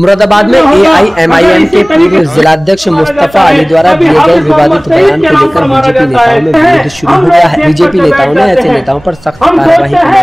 मुरादाबाद में एआईएमआईएम के पूर्व जिलाध्यक्ष मुस्तफ़ा अली द्वारा दिए गए विवादित बयान को लेकर बीजेपी नेताओं में विरोध शुरू हो गया है। बीजेपी नेताओं ने ऐसे नेताओं पर सख्त कार्रवाई की है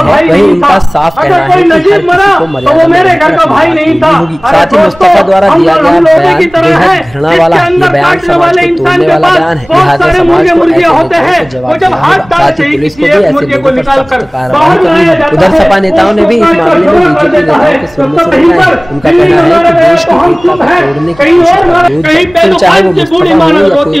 वहीं उनका साफ़ कहना है कि हर किसी को मर्यादा में रहकर अपनी बात होगी साथ ही मुस्तफ़ा द्वारा दिया गया बयान बेहद घृणा वाला ये बयान समाज को तोड़ने वाला बयान है लिहाजा समाज को ऐसे जवाब देना होगा साथ ही पुलिस को भी ऐसे लोगों पर सख्त कार्रवाई करनी है। उधर सपा नेताओं ने भी इस मामले में बीजेपी नेताओं के सुनने से है उनका कहना है कि देश की एकता को तोड़ने की कोशिश कर रहे हैं। फिर चाहे वो मुस्तफ़ा हो या कोई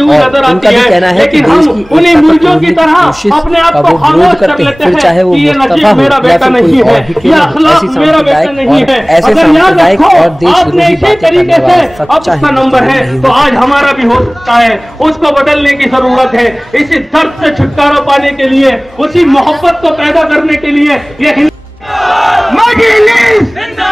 और उनका भी कहना है कि देश की एकता को तोड़ने की कोशिश का वो विरोध करते हैं। फिर चाहे वो मुस्तफ़ा हो या फिर कोई और भी क्यों ऐसी सांप्रदायिक और ऐसे सांप्रदायिक और देश विरोधी बातें करने वाला सच्चा नंबर है तो आज हमारा भी हो सकता है। उसको बदलने की ज़रूरत है। इसी दर्द से छुटकारा पाने के लिए उसी मोहब्बत को पैदा करने के लिए ये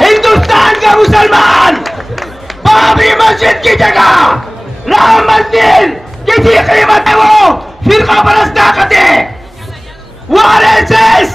हिंदुस्तान का मुसलमान, बाबरी मस्जिद की जगह, राम मंदिर किसी कीमत है वो? फिरका परस्त ताकत वो एस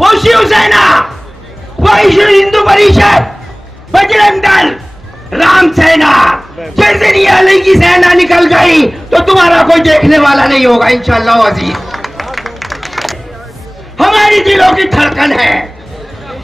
वो शिवसेना वो हिंदू परिषद, बजरंग दल, राम सेना। जिस अली की सेना निकल गई तो तुम्हारा कोई देखने वाला नहीं होगा, इंशाल्लाह अज़ीज़। हमारी दिलों की धड़कन है।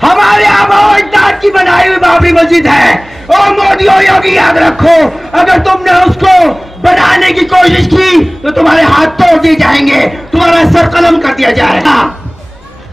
हमारे आबा अजदाद की बनाई हुई बाबरी मस्जिद है। और मोदी और योगी, याद रखो, अगर तुमने उसको बनाने की कोशिश की तो तुम्हारे हाथ तोड़ दिए जाएँगे। तुम्हारा सर कलम कर दिया जाएगा।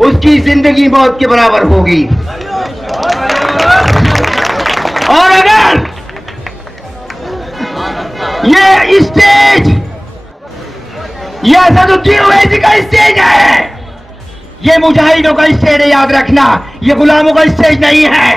उसकी ज़िंदगी मौत के बराबर होगी। और अगर ये स्टेज ये असदुद्दीन ओवैसी का स्टेज है। ये मुजाहिदों का स्टेज है याद रखना ये गुलामों का स्टेज नहीं है।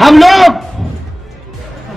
हम लोग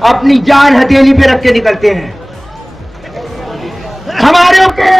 अपनी जान हथेली पे रख के निकलते हैं। हमारे ओके।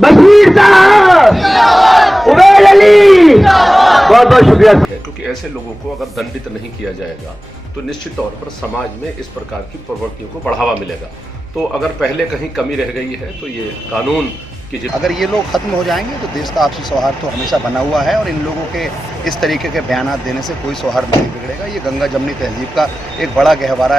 बशीर साहब उबैर अली। बहुत बहुत शुक्रिया। क्योंकि ऐसे लोगों को अगर दंडित नहीं किया जाएगा तो निश्चित तौर पर समाज में इस प्रकार की प्रवृत्तियों को बढ़ावा मिलेगा। तो अगर पहले कहीं कमी रह गई है तो ये कानून की अगर ये लोग खत्म हो जाएँगे तो देश का आपसी सौहार्द तो हमेशा बना हुआ है, और इन लोगों के इस तरीके के बयान देने से कोई सौहार्द नहीं बिगड़ेगा। ये गंगा जमनी तहजीब का एक बड़ा गहवारा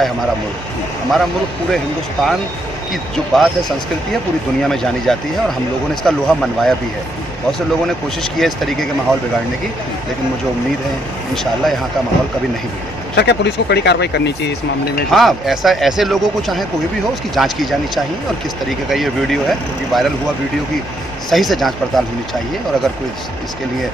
है हमारा मुल्क। हमारा मुल्क पूरे हिंदुस्तान की जो बात है, संस्कृति है, पूरी दुनिया में जानी जाती है, और हम लोगों ने इसका लोहा मनवाया भी है। बहुत से लोगों ने कोशिश की है इस तरीके के माहौल बिगाड़ने की, लेकिन मुझे उम्मीद है इन यहाँ का माहौल कभी नहीं बिगड़ेगा। सर क्या पुलिस को कड़ी कार्रवाई करनी चाहिए इस मामले में? हाँ ऐसा ऐसे लोगों को चाहे कोई भी हो उसकी जाँच की जानी चाहिए और किस तरीके का ये वीडियो है क्योंकि तो वायरल हुआ वीडियो की सही से जाँच पड़ताल होनी चाहिए और अगर कोई इसके लिए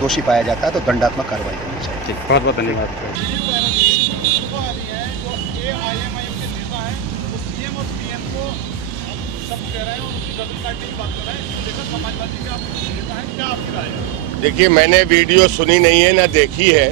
दोषी पाया जाता है तो दंडात्मक कार्रवाई करनी चाहिए। ठीक बहुत बहुत धन्यवाद। देखिए मैंने वीडियो सुनी नहीं है ना देखी है।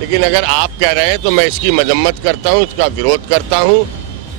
लेकिन अगर आप कह रहे हैं तो मैं इसकी मजम्मत करता हूँ इसका विरोध करता हूँ।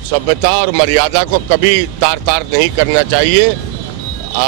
सभ्यता और मर्यादा को कभी तार तार नहीं करना चाहिए। आ,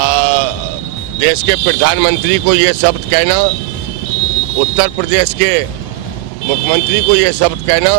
देश के प्रधानमंत्री को ये शब्द कहना उत्तर प्रदेश के मुख्यमंत्री को ये शब्द कहना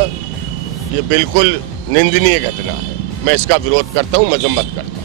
ये बिल्कुल निंदनीय घटना है। मैं इसका विरोध करता हूँ मजम्मत करता हूँ।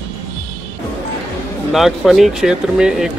नागफनी क्षेत्र में एक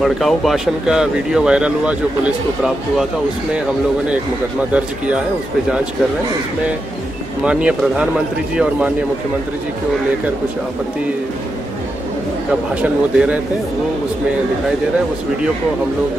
भड़काऊ भाषण का वीडियो वायरल हुआ जो पुलिस को प्राप्त हुआ था। उसमें हम लोगों ने एक मुकदमा दर्ज किया है, उस पर जाँच कर रहे हैं। उसमें माननीय प्रधानमंत्री जी और माननीय मुख्यमंत्री जी को लेकर कुछ आपत्ति का भाषण वो दे रहे थे, वो उसमें दिखाई दे रहा है। उस वीडियो को हम लोग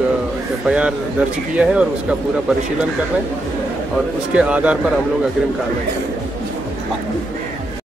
एफआईआर दर्ज किया है और उसका पूरा परिशीलन कर रहे हैं और उसके आधार पर हम लोग अग्रिम कार्रवाई करेंगे।